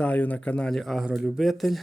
Вітаю на каналі Агролюбитель.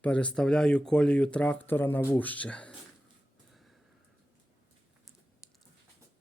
Переставляю колію трактора на вужче.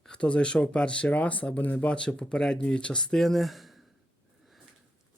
Хто зайшов перший раз або не бачив попередньої частини,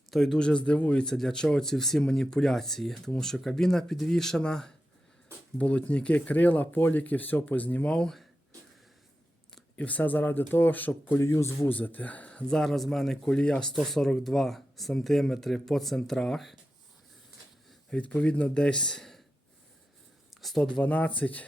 той дуже здивується, для чого ці всі маніпуляції. Тому що кабіна підвішена, болотники, крила, поліки, все познімав. І все заради того, щоб колію звузити. Зараз в мене колія 142 см по центрах. Відповідно, десь 112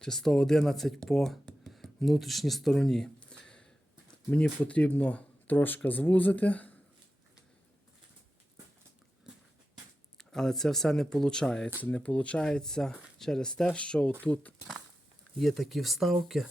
чи 111 по внутрішній стороні. Мені потрібно трошки звузити. Але це все не виходить. Не виходить через те, що тут є такі вставки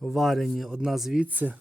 варені, одна звідси,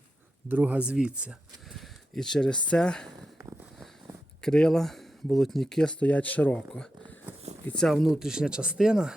друга звідси. І через це крила, болотники стоять широко. І ця внутрішня частина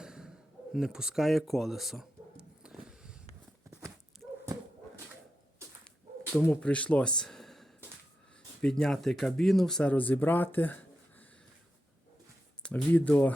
не пускає колесо. Тому прийшлось підняти кабіну, все розібрати. Відео,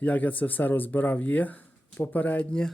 як я це все розбирав, є попереднє.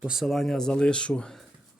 Посилання залишу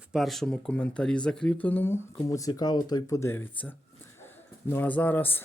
в першому коментарі закріпленому. Кому цікаво, той подивиться. Ну а зараз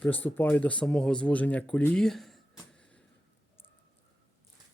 приступаю до самого звуження колії.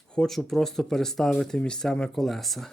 Хочу просто переставити місцями колеса.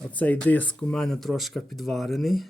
Оцей диск у мене трошки підварений.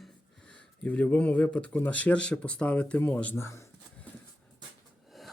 І в будь-якому випадку на ширше поставити можна.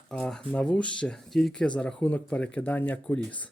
А на вужче тільки за рахунок перекидання коліс.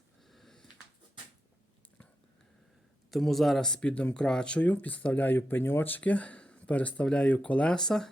Тому зараз піддомкрачую, підставляю пеньочки, переставляю колеса.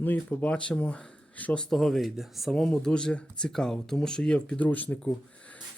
Ну і побачимо, що з того вийде. Самому дуже цікаво, тому що є в підручнику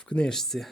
в книжці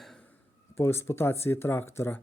по експлуатації трактора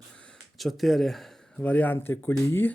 4 варіанти колії,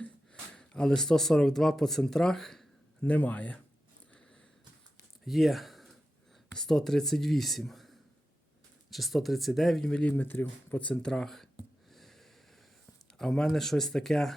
але 142 по центрах немає. Є 138 чи 139 мм по центрах. А в мене щось таке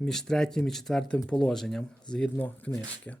між третім і четвертим положенням, згідно книжки.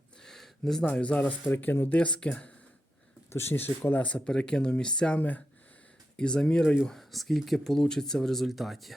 Не знаю, зараз перекину диски, точніше колеса перекину місцями і заміряю, скільки вийде в результаті.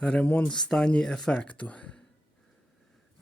Ремонт в стані ефекту.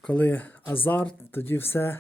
Коли азарт, тоді все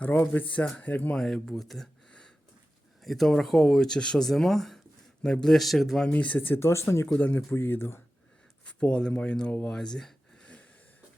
робиться як має бути. І то враховуючи, що зима, найближчих два місяці точно нікуди не поїду. В поле маю на увазі.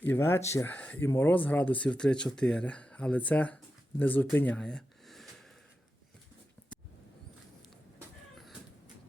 І вечір, і мороз градусів 3-4, але це не зупиняє.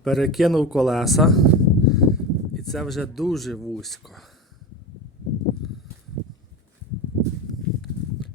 Перекинув колеса, і це вже дуже вузько.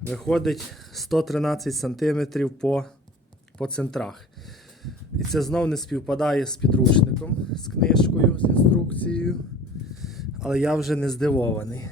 Виходить 113 см по, по центрах. І це знов не співпадає з підручником, з книжкою, з інструкцією. Але я вже не здивований.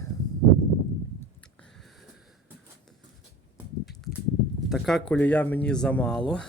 Така колія мені замало,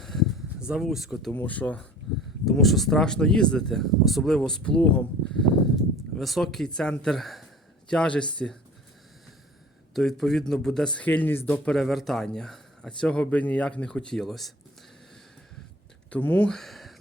завузько, тому що, тому що страшно їздити, особливо з плугом. Високий центр тяжесті, то відповідно буде схильність до перевертання. А цього би ніяк не хотілося. Тому,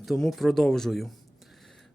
тому продовжую.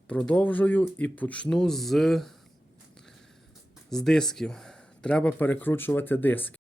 Продовжую і почну з, з дисків. Треба перекручувати диски.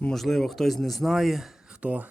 Можливо, хтось не знає, хто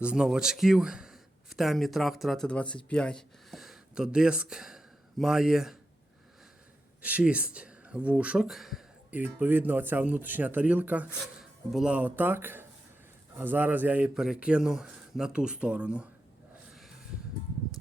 з новачків в темі трактора Т-25, то диск має 6 вушок. І відповідно оця внутрішня тарілка була отак. А зараз я її перекину на ту сторону.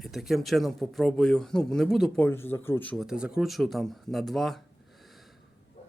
І таким чином попробую, ну, не буду повністю закручувати, закручую там на два,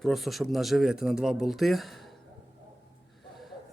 просто щоб наживити на два болти.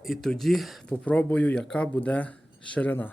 І тоді попробую, яка буде ширина.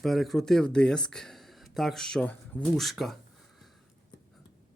Перекрутив диск так, що вушка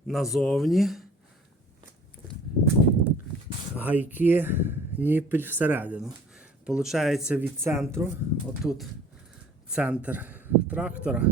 назовні, гайки, ніпель всередину. Получається від центру, отут центр трактора,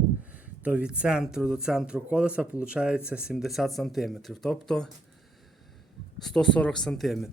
то від центру до центру колеса виходить 70 см. Тобто 140 см.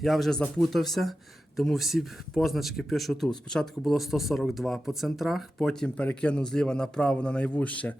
Я вже запутався, тому всі позначки пишу тут. Спочатку було 142 по центрах, потім перекинув зліва направо на найвужче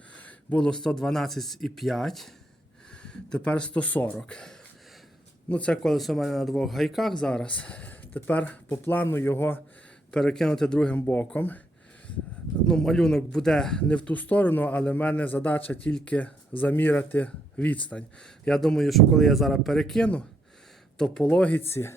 було 112,5, тепер 140. Ну, це колесо у мене на двох гайках зараз. Тепер по плану його перекинути другим боком. Ну, малюнок буде не в ту сторону, але в мене задача тільки заміряти відстань. Я думаю, що коли я зараз перекину, то по логіці,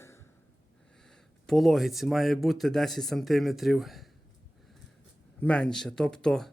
по логіці має бути 10 см менше, тобто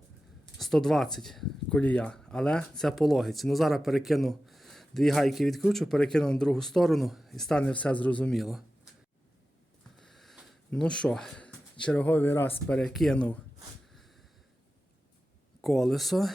120 колія. Але це по логіці. Ну зараз перекину дві гайки відкручу, перекину на другу сторону і стане все зрозуміло. Ну що, черговий раз перекинув колесо.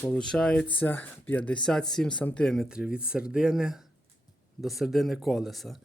Получається 57 см від середини до середини колеса.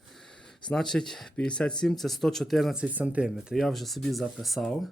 Значить, 57 це 114 см. Я вже собі записав.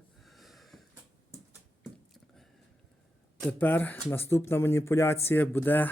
Тепер наступна маніпуляція буде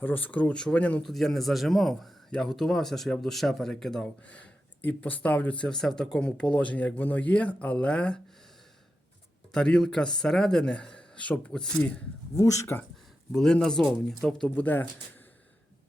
розкручування. Ну тут я не зажимав, я готувався, що я буду ще перекидав. І поставлю це все в такому положенні, як воно є, але тарілка зсередини, щоб оці вушка були назовні. Тобто буде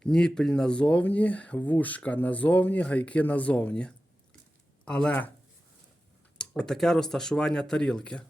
ніпель назовні, вушка назовні, гайки назовні. Але отаке розташування тарілки.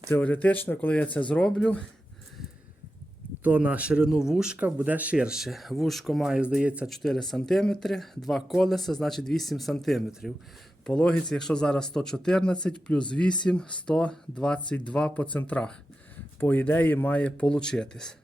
Теоретично, коли я це зроблю, то на ширину вушка буде ширше. Вушко має, здається, 4 см, два колеса, значить 8 см. По логіці, якщо зараз 114 плюс 8, 122 по центрах. По ідеї має получитись.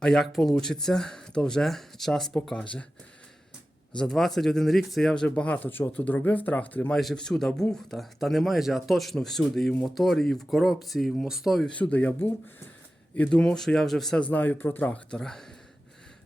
А як вийде, то вже час покаже. За 21 рік це я вже багато чого тут робив в тракторі, майже всюди був. Та, та не майже, а точно всюди. І в моторі, і в коробці, і в мостові, всюди я був. І думав, що я вже все знаю про трактора.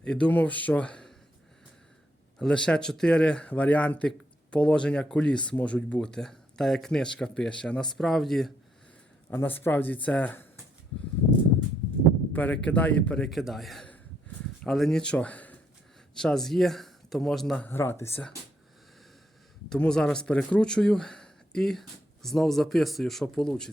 І думав, що лише 4 варіанти положення коліс можуть бути. Та як книжка пише. А насправді, а насправді це перекидає і перекидає. Але нічого, час є, то можна гратися. Тому зараз перекручую і знов записую, що вийде.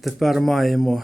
Тепер маємо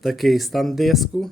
такий стан диску,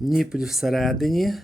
ніпель всередині,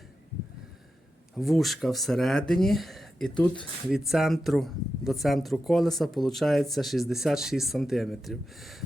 вушка всередині. І тут від центру до центру колеса виходить 66 см.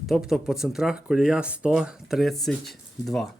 Тобто по центрах колія 132.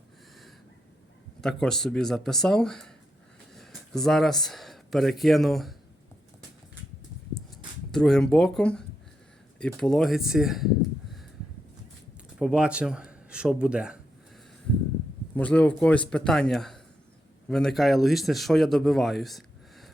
Також собі записав. Зараз перекину другим боком і по логіці побачимо, що буде. Можливо, в когось питання виникає логічне, що я добиваюсь.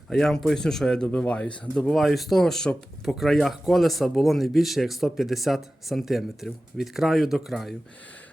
А я вам поясню, що я добиваюсь. Добиваюсь того, щоб по краях колеса було не більше як 150 см від краю до краю.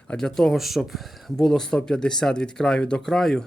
А для того, щоб було 150 від краю до краю,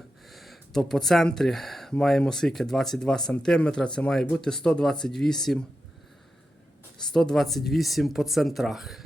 то по центрі маємо скільки 22 см, це має бути 128 128 по центрах.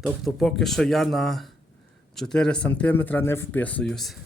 Тобто поки що я на 4 см не вписуюсь.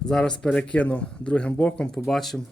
Зараз перекину другим боком, побачимо,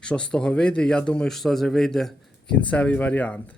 що з того вийде. Я думаю, що це вийде кінцевий варіант.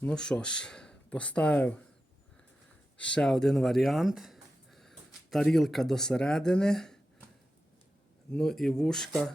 Ну що ж, поставив ще один варіант. Тарілка до середини. Ну і вушка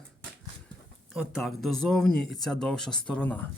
отак дозовні і ця довша сторона.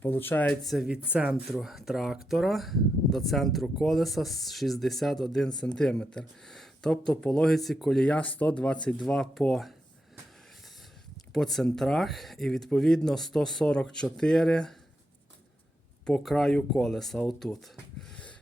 Получається від центру трактора до центру колеса 61 см. Тобто по логіці колія 122 по, по центрах і відповідно 144 по краю колеса. Отут.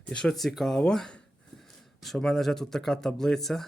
І що цікаво, що в мене вже тут така таблиця.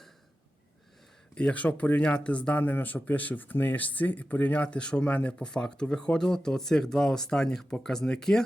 І якщо порівняти з даними, що пише в книжці, і порівняти, що в мене по факту виходило, то оцих два останніх показники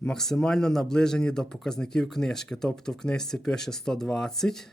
максимально наближені до показників книжки. Тобто в книжці пише 120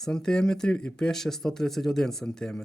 см і пише 131 см.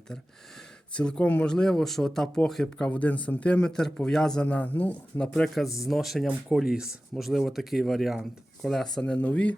Цілком можливо, що та похибка в 1 см пов'язана, ну, наприклад, з зношенням коліс. Можливо, такий варіант. Колеса не нові.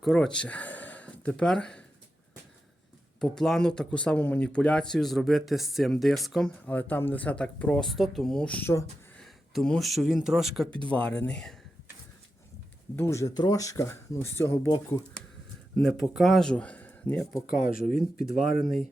Коротше, тепер по плану таку саму маніпуляцію зробити з цим диском, але там не все так просто, тому що, тому що він трошки підварений. Дуже трошки, ну з цього боку не покажу. Не покажу. Він підварений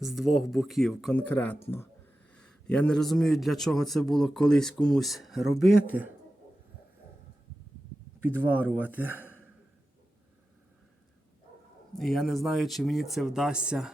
з двох боків конкретно. Я не розумію, для чого це було колись комусь робити. Підварувати. І я не знаю, чи мені це вдасться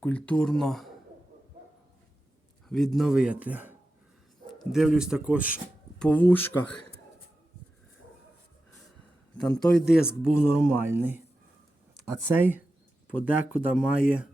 культурно відновити. Дивлюсь також по вушках. Там той диск був нормальний, а цей подекуди має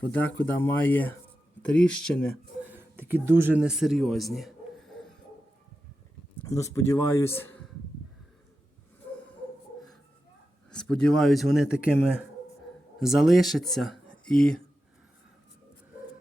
подекуди має тріщини, такі дуже несерйозні. Ну, сподіваюсь, сподіваюсь, вони такими залишаться і,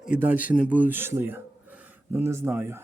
і далі не будуть йшли. Ну, не знаю.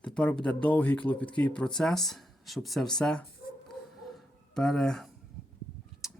Тепер буде довгий клопіткий процес, щоб це все пере,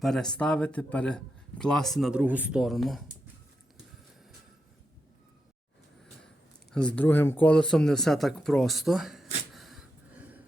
переставити, перекласти на другу сторону. З другим колесом не все так просто.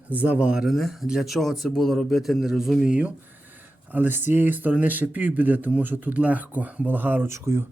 Заварене. Для чого це було робити, не розумію. Але з цієї сторони ще півбіди, тому що тут легко болгарочкою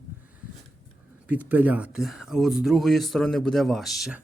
підпиляти. А от з другої сторони буде важче.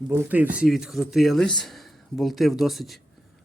Болти всі відкрутились. Болти в досить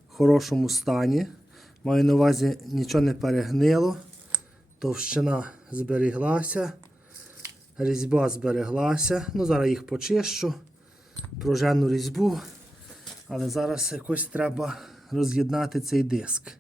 хорошому стані. Маю на увазі нічого не перегнило. Товщина зберіглася. Різьба збереглася. Ну, зараз їх почищу. Прожену різьбу. Але зараз якось треба роз'єднати цей диск.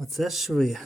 Оце шви.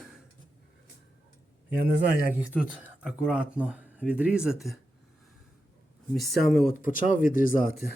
Я не знаю, як їх тут акуратно відрізати. Місцями от почав відрізати.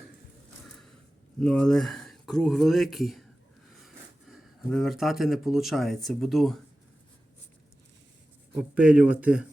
Ну, але круг великий. Вивертати не виходить. Буду опилювати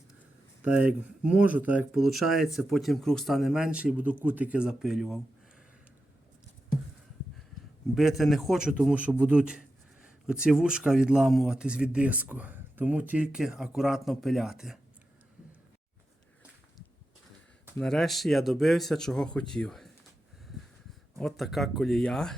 так, як можу, так як виходить. Потім круг стане менший і буду кутики запилював. Бити не хочу, тому що будуть оці вушка відламуватись від диску. Тому тільки акуратно пиляти. Нарешті я добився, чого хотів. От така колія.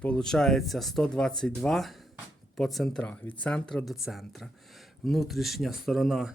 Получається 122 по центрах, від центра до центра. Внутрішня сторона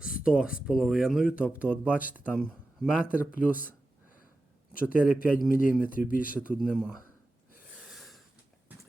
100 з половиною, тобто, от бачите, там метр плюс 4-5 мм, більше тут нема.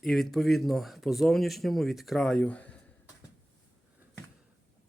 І відповідно по зовнішньому від краю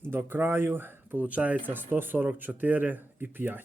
до краю виходить 144,5.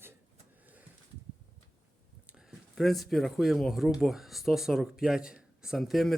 В принципі, рахуємо грубо 145 см.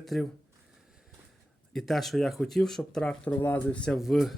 І те, що я хотів, щоб трактор влазився в,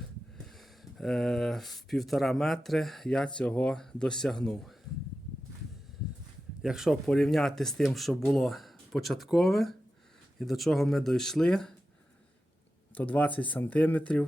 е, в півтора метри, я цього досягнув. Якщо порівняти з тим, що було початкове, і до чого ми дійшли, то 20 сантиметрів.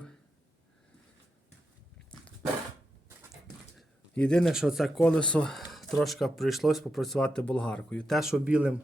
Єдине, що це колесо трошки прийшлось попрацювати болгаркою. Те, що білим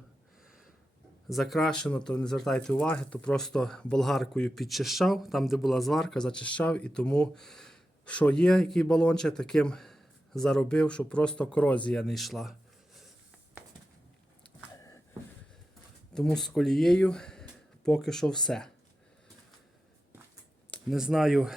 закрашено, то не звертайте уваги, то просто болгаркою підчищав, там, де була зварка, зачищав, і тому, що є, який балончик, таким заробив, щоб просто корозія не йшла. Тому з колією поки що все. Не знаю,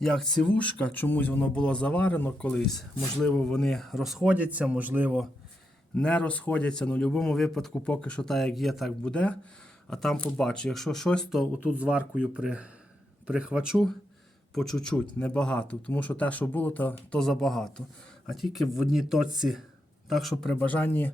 як ці вушка, чомусь воно було заварено колись. Можливо, вони розходяться, можливо, не розходяться. Ну, в будь-якому випадку, поки що так, як є, так буде. А там побачу. Якщо щось, то отут зваркою при, прихвачу по чуть-чуть, небагато. Тому що те, що було, то, то забагато. А тільки в одній точці, так що при бажанні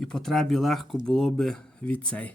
і потребі легко було би від цей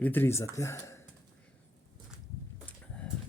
відрізати.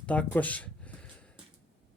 Також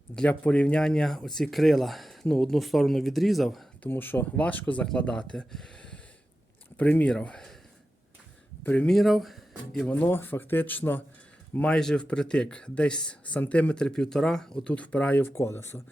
для порівняння оці крила ну, одну сторону відрізав, тому що важко закладати. Приміряв. Приміряв, і воно фактично майже впритик. Десь сантиметр півтора отут впирає в колесо.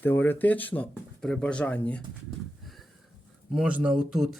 Теоретично, при бажанні, можна отут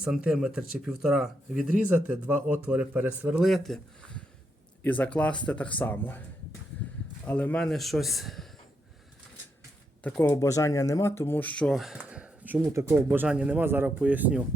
сантиметр чи півтора відрізати, два отвори пересверлити і закласти так само. Але в мене щось такого бажання нема, тому що чому такого бажання нема, зараз поясню.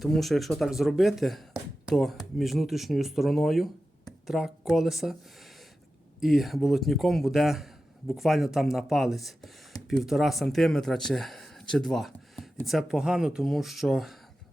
Тому що якщо так зробити, то між внутрішньою стороною трак колеса і болотником буде буквально там на палець півтора сантиметра чи, чи два. І це погано, тому що,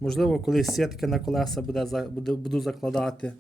можливо, колись сітки на колеса буде, буде, буду закладати.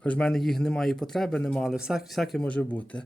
Хоч в мене їх немає і потреби немає, але всяк, всяке може бути.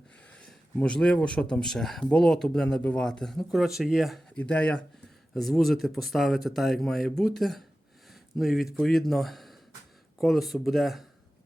Можливо, що там ще? Болото буде набивати. Ну, коротше, є ідея звузити, поставити так, як має бути. Ну і відповідно колесо буде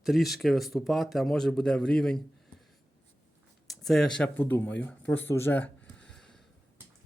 трішки виступати, а може буде в рівень. Це я ще подумаю. Просто вже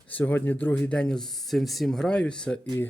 сьогодні другий день з цим всім граюся і,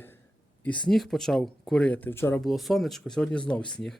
і сніг почав курити. Вчора було сонечко, сьогодні знов сніг.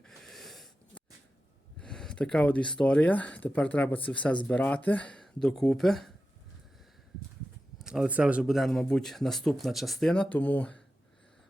Така от історія. Тепер треба це все збирати докупи. Але це вже буде, мабуть, наступна частина, тому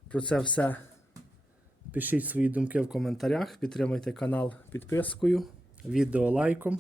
про це все пишіть свої думки в коментарях, підтримуйте канал підпискою, відео лайком.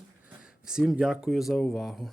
Всім дякую за увагу.